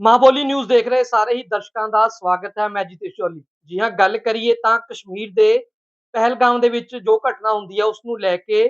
ਮਾਂ ਬੋਲੀ ਨਿਊਜ਼ ਦੇਖ ਰਹੇ ਸਾਰੇ ਹੀ ਦਰਸ਼ਕਾਂ ਦਾ ਸਵਾਗਤ ਹੈ, ਮੈਂ ਜੀਤੇਸ਼ ਚੋਲੀ। ਜੀ ਹਾਂ, ਗੱਲ ਕਰੀਏ ਤਾਂ ਕਸ਼ਮੀਰ ਦੇ ਪਹਿਲਗਾਮ ਦੇ ਵਿੱਚ ਜੋ ਘਟਨਾ ਹੁੰਦੀ ਹੈ ਉਸ ਨੂੰ ਲੈ ਕੇ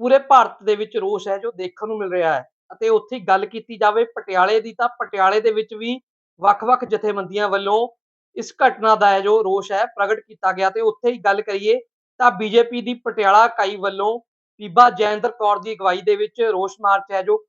ਪੂਰੇ ਭਾਰਤ ਦੇ ਵਿੱਚ ਰੋਸ ਹੈ, ਜੋ ਦੇਖਣ ਨੂੰ ਮਿਲ ਰਿਹਾ ਹੈ। ਅਤੇ ਉੱਥੇ ਗੱਲ ਕੀਤੀ ਜਾਵੇ ਪਟਿਆਲੇ ਦੀ, ਤਾਂ ਪਟਿਆਲੇ ਦੇ ਵਿੱਚ ਵੀ ਵੱਖ-ਵੱਖ ਜਥੇਬੰਦੀਆਂ ਵੱਲੋਂ ਇਸ ਘਟਨਾ ਦਾ ਜੋ ਰੋਸ ਹੈ, ਪ੍ਰਗਟ ਕੀਤਾ ਗਿਆ। ਤੇ ਉੱਥੇ ਹੀ ਗੱਲ ਕਰੀਏ ਤਾਂ ਬੀਜੇਪੀ ਦੀ ਪਟਿਆਲਾ ਇਕਾਈ ਵੱਲੋਂ ਬੀਬਾ ਜੈਂਦਰ ਕੌਰ ਦੀ ਅਗਵਾਈ ਦੇ ਵਿੱਚ ਰੋਸ ਮਾਰਚ ਹੈ, ਜੋ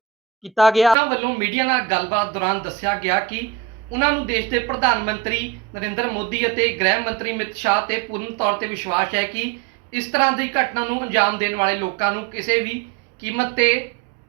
ਕੀਤਾ ਗਿਆ। ਉਹਨਾਂ ਵੱਲੋਂ ਮੀਡੀਆ ਨਾਲ ਗੱਲਬਾਤ ਦੌਰਾਨ ਦੱਸਿਆ ਗਿਆ ਕਿ ਉਹਨਾਂ ਨੂੰ ਦੇਸ਼ ਦੇ ਪ੍ਰਧਾਨ ਮੰਤਰੀ ਨਰਿੰਦਰ ਮੋਦੀ ਅਤੇ ਗ੍ਰਹਿ ਮੰਤਰੀ ਅਮਿਤ ਸ਼ਾਹ ਤੇ ਪੂਰਨ ਤੌਰ ਤੇ ਵਿਸ਼ਵਾਸ ਹੈ ਕਿ ਇਸ ਤਰ੍ਹਾਂ ਦੀ ਘਟਨਾ ਨੂੰ ਅੰਜਾਮ ਦੇਣ ਵਾਲੇ ਲੋਕਾਂ ਨੂੰ ਕਿਸੇ ਵੀ ਕੀਮਤ ਤੇ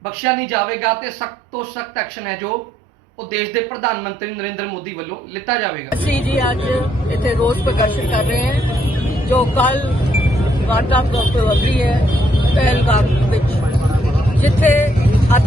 ਬਖਸ਼ਿਆ ਨਹੀਂ ਜਾਵੇਗਾ ਤੇ ਸਖਤ ਤੋਂ ਸਖਤ ਐਕਸ਼ਨ ਹੈ ਜੋ ਉਹ ਦੇਸ਼ ਦੇ ਪ੍ਰਧਾਨ ਮੰਤਰੀ ਨਰਿੰਦਰ ਮੋਦੀ ਵੱਲੋਂ ਲਿੱਤਾ ਜਾਵੇਗਾ। ਅਸੀਂ ਜੀ ਅੱਜ ਇੱਥੇ ਰੋਸ ਪ੍ਰਦਰਸ਼ਨ ਕਰ ਰਹੇ ਹਾਂ ਜੋ ਕੱਲ ਵਾਰਦਾਤ ਤੋਂ ਵਾਪਰੀ ਹੈ ਪਹਿਲਗਾਮ ਵਿੱਚ ਜਿੱਥੇ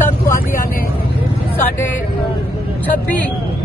ਆਤੰਕਵਾਦੀਆਂ ਨੇ ਸਾਡੇ 26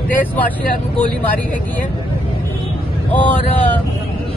ਦੇਸ਼ ਵਾਸੀਆਂ ਨੂੰ ਗੋਲੀ ਮਾਰੀ ਹੈਗੀ ਹੈ। ਔਰ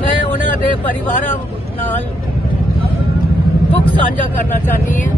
ਮੈਂ ਉਹਨਾਂ ਦੇ ਪਰਿਵਾਰਾਂ ਨਾਲ ਦੁੱਖ ਸਾਂਝਾ ਕਰਨਾ ਚਾਹਨੀ ਹਾਂ।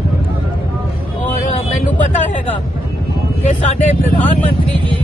ਔਰ ਮੈਨੂੰ ਪਤਾ ਹੈਗਾ ਕਿ ਸਾਡੇ ਪ੍ਰਧਾਨ ਮੰਤਰੀ ਜੀ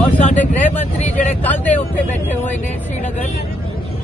ਔਰ ਸਾਡੇ ਗ੍ਰਹਿ ਮੰਤਰੀ ਜਿਹੜੇ ਕੱਲ ਦੇ ਉੱਥੇ ਬੈਠੇ ਹੋਏ ਨੇ, ਸ਼੍ਰੀਨਗਰ।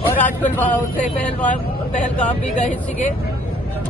ਔਰ ਅੱਜ ਕੁਲਵਾ ਉੱਥੇ ਪਹਿਲਵਾਨ ਪਹਿਲਗਾਮ ਵੀ ਗਏ ਸੀਗੇ।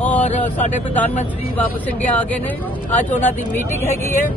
ਔਰ ਸਾਡੇ ਪ੍ਰਧਾਨ ਮੰਤਰੀ ਵਾਪਸ ਇੰਡੀਆ ਆ ਗਏ ਨੇ। ਅੱਜ ਉਹਨਾਂ ਦੀ ਮੀਟਿੰਗ ਹੈਗੀ ਹੈ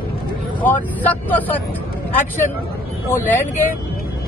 ਔਰ ਸਖਤ ਤੋਂ ਸਖਤ ਐਕਸ਼ਨ ਉਹ ਲੈਣਗੇ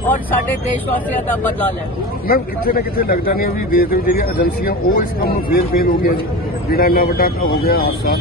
ਔਰ ਸਾਡੇ ਦੇਸ਼ ਵਾਸੀਆਂ ਦਾ ਬਦਲਾ ਲੈਣਗੇ। ਮੈਮ ਕਿੱਥੇ ਨਾ ਕਿੱਥੇ ਲੱਗਦਾ ਨਹੀਂ ਵੀ ਦੇਸ਼ ਦੇ ਜਿਹੜੀਆਂ ਏਜੰਸੀਆਂ ਉਹ ਇਸ ਕੰਮ ਨੂੰ ਫੇਲ ਫੇਲ ਹੋ ਗਈਆਂ ਜੀ। ਜਿਹੜਾ ਇੰਨਾ ਵੱਡਾ ਹੋ ਗਿਆ ਹਾਦਸਾ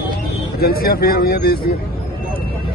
ਏਜੰਸੀਆਂ ਫੇਲ ਹੋਈਆਂ ਦੇਸ਼ ਦੀਆਂ।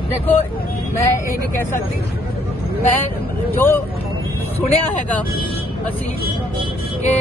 ਦੇਖੋ ਮੈਂ ਇਹ ਨਹੀਂ ਕਹਿ ਸਕਦੀ। ਮੈਂ ਜੋ ਸੁਣਿਆ ਹੈਗਾ ਅਸੀਂ ਕਿ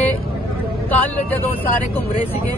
ਕੱਲ ਜਦੋਂ ਸਾਰੇ ਘੁੰਮ ਰਹੇ ਸੀਗੇ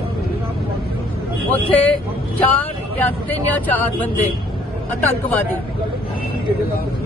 ਉੱਥੇ ਚਾਰ ਜਾਂ ਤਿੰਨ ਜਾਂ ਚਾਰ ਬੰਦੇ ਆਤੰਕਵਾਦੀ।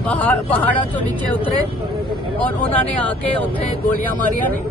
ਪਹਾੜ ਪਹਾੜਾਂ ਤੋਂ ਨੀਚੇ ਉਤਰੇ ਔਰ ਉਹਨਾਂ ਨੇ ਆ ਕੇ ਉੱਥੇ ਗੋਲੀਆਂ ਮਾਰੀਆਂ ਨੇ।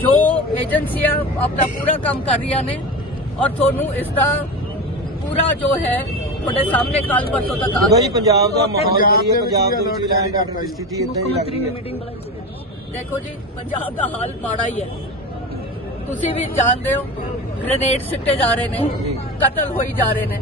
ਜੋ ਏਜੰਸੀਆਂ ਆਪਣਾ ਪੂਰਾ ਕੰਮ ਕਰ ਰਹੀਆਂ ਨੇ ਔਰ ਤੁਹਾਨੂੰ ਇਸ ਦਾ ਪੂਰਾ ਜੋ ਹੈ ਤੁਹਾਡੇ ਸਾਹਮਣੇ ਕੱਲ ਪਰਸੋਂ ਤੱਕ ਆ ਭਾਈ ਪੰਜਾਬ ਦਾ ਮਾਹੌਲ ਕਰੀਏ ਪੰਜਾਬ ਦੇ ਵਿੱਚ ਲੈਂਡ ਆਰਡਰ ਦੀ ਸਥਿਤੀ ਇਦਾਂ ਹੀ ਲੱਗ ਰਹੀ ਹੈ। ਦੇਖੋ ਜੀ ਪੰਜਾਬ ਦਾ ਹਾਲ ਮਾੜਾ ਹੀ ਹੈ। ਤੁਸੀਂ ਵੀ ਜਾਣਦੇ ਹੋ ਗ੍ਰੇਨੇਡ ਸਿੱਟੇ ਜਾ ਰਹੇ ਨੇ ਕਤਲ ਹੋਈ ਜਾ ਰਹੇ ਨੇ।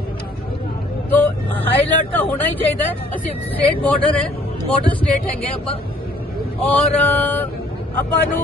ਤੋ ਹਾਈ ਅਲਰਟ ਤਾਂ ਹੋਣਾ ਹੀ ਚਾਹੀਦਾ ਅਸੀਂ ਸਟੇਟ ਬਾਰਡਰ ਹੈ ਬਾਰਡਰ ਸਟੇਟ ਹੈਗੇ ਆਪਾਂ। ਔਰ ਆਪਾਂ ਨੂੰ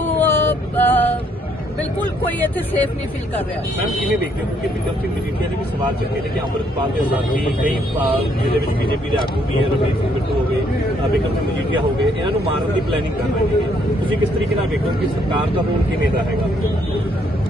ਬਿਲਕੁਲ ਕੋਈ ਇੱਥੇ ਸੇਫ ਨਹੀਂ ਫੀਲ ਕਰ ਰਿਹਾ। ਮੈਮ ਕਿਵੇਂ ਦੇਖਦੇ ਹੋ? ਕਿ ਬਿਕਮ ਸਿੰਘ ਮਜੀਠੀਆ ਦੇ ਵੀ ਸਵਾਲ ਚੱਕੇ ਨੇ ਕਿ ਅੰਮ੍ਰਿਤਪਾਲ ਦੇ ਸਾਥੀ ਕਈ ਜਿਹਦੇ ਵਿੱਚ ਬੀਜੇਪੀ ਦੇ ਆਗੂ ਵੀ ਹੈ ਰਮੇਸ਼ ਸਿੰਘ ਬਿੱਟੂ ਹੋ ਗਏ ਅਹ, ਬਿਕਰਮ ਸਿੰਘ ਮਜੀਠੀਆ ਹੋ ਗਏ ਇਹਨਾਂ ਨੂੰ ਮਾਰਨ ਦੀ ਪਲੈਨਿੰਗ ਕਰ ਰਹੇ ਨੇ। ਤੁਸੀਂ ਕਿਸ ਤਰੀਕੇ ਨਾਲ ਵੇਖੋ ਕਿ ਸਰਕਾਰ ਦਾ ਰੋਲ ਕਿਵੇਂ ਦਾ ਹੈਗਾ?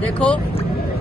ਦੇਖੋ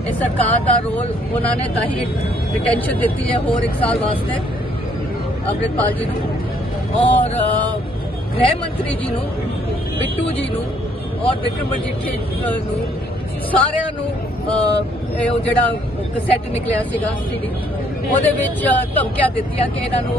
ਇਹ ਸਰਕਾਰ ਦਾ ਰੋਲ ਉਹਨਾਂ ਨੇ ਤਾਂ ਹੀ ਡਿਟੈਂਸ਼ਨ ਦਿੱਤੀ ਹੈ ਹੋਰ ਇੱਕ ਸਾਲ ਵਾਸਤੇ ਅੰਮ੍ਰਿਤਪਾਲ ਜੀ ਨੂੰ। ਔਰ ਗ੍ਰਹਿ ਮੰਤਰੀ ਜੀ ਨੂੰ ਬਿੱਟੂ ਜੀ ਨੂੰ ਔਰ ਵਿਕਰਮ ਮਜੀਠੀ ਨੂੰ ਸਾਰਿਆਂ ਨੂੰ ਇਹ ਉਹ ਜਿਹੜਾ ਕਸੈਟ ਨਿਕਲਿਆ ਸੀਗਾ ਸੀਡੀ ਉਹਦੇ ਵਿੱਚ ਧਮਕੀਆਂ ਦਿੱਤੀਆਂ ਕਿ ਇਹਨਾਂ ਨੂੰ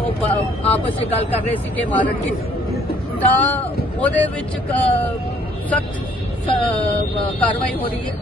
ਆਪਸ ਵਿੱਚ ਗੱਲ ਕਰ ਰਹੇ ਸੀ ਕਿ ਮਾਰਨਗੇ ਤਾਂ ਉਹਦੇ ਵਿੱਚ ਸਖਤ ਕਾਰਵਾਈ ਹੋ ਰਹੀ ਹੈ।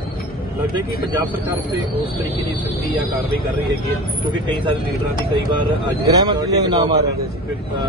ਲੱਗਦਾ ਕਿ ਪੰਜਾਬ ਸਰਕਾਰ ਉਸ ਤੇ ਉਸ ਤਰੀਕੇ ਦੀ ਸਖਤੀ ਜਾਂ ਕਾਰਵਾਈ ਕਰ ਰਹੀ ਹੈਗੀ ਹੈ ਕਿਉਂਕਿ ਕਈ ਸਾਰੇ ਲੀਡਰਾਂ ਦੀ ਕਈ ਵਾਰ ਅੱਜ ਗ੍ਰਹਿ ਮੰਤਰੀ ਦਾ ਨਾਮ ਆ ਰਿਹਾ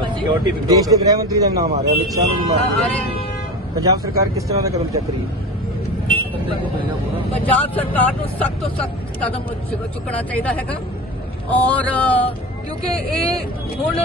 ਸਿਕਿਉਰਿਟੀ ਦੇਸ਼ ਦੇ ਗ੍ਰਹਿ ਮੰਤਰੀ ਦਾ ਨਾਮ ਆ ਰਿਹਾ ਅਮਿਤ ਸ਼ਾਹ ਨੂੰ ਆ ਰਹੇ। ਪੰਜਾਬ ਸਰਕਾਰ ਕਿਸ ਤਰ੍ਹਾਂ ਦਾ ਕਦਮ ਚੱਕ ਰਹੀ ਹੈ? ਪੰਜਾਬ ਸਰਕਾਰ ਨੂੰ ਸਖਤ ਤੋਂ ਸਖਤ ਕਦਮ ਚੁੱਕਣਾ ਚਾਹੀਦਾ ਹੈਗਾ। ਔਰ, ਕਿਉਂਕਿ ਇਹ ਹੁਣ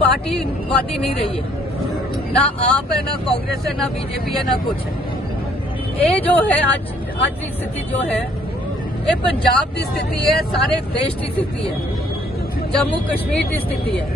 ਪਾਰਟੀ ਵਾਦੀ ਨਹੀਂ ਰਹੀ ਹੈ। ਨਾ ਆਪ ਹੈ, ਨਾ ਕਾਂਗਰਸ ਹੈ, ਨਾ ਬੀਜੇਪੀ ਹੈ, ਨਾ ਕੁਝ ਹੈ। ਇਹ ਜੋ ਹੈ, ਅੱਜ ਅੱਜ ਦੀ ਸਥਿਤੀ ਜੋ ਹੈ, ਇਹ ਪੰਜਾਬ ਦੀ ਸਥਿਤੀ ਹੈ, ਸਾਰੇ ਦੇਸ਼ ਦੀ ਸਥਿਤੀ ਹੈ। ਜੰਮੂ ਕਸ਼ਮੀਰ ਦੀ ਸਥਿਤੀ ਹੈ।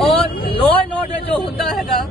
ਔਰ ਲਾਅ ਐਂਡ ਆਰਡਰ ਜੋ ਹੁੰਦਾ ਹੈਗਾ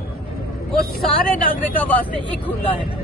ਉਹ ਸਾਰੇ ਨਾਗਰਿਕਾਂ ਵਾਸਤੇ ਇੱਕ ਹੁੰਦਾ ਹੈ।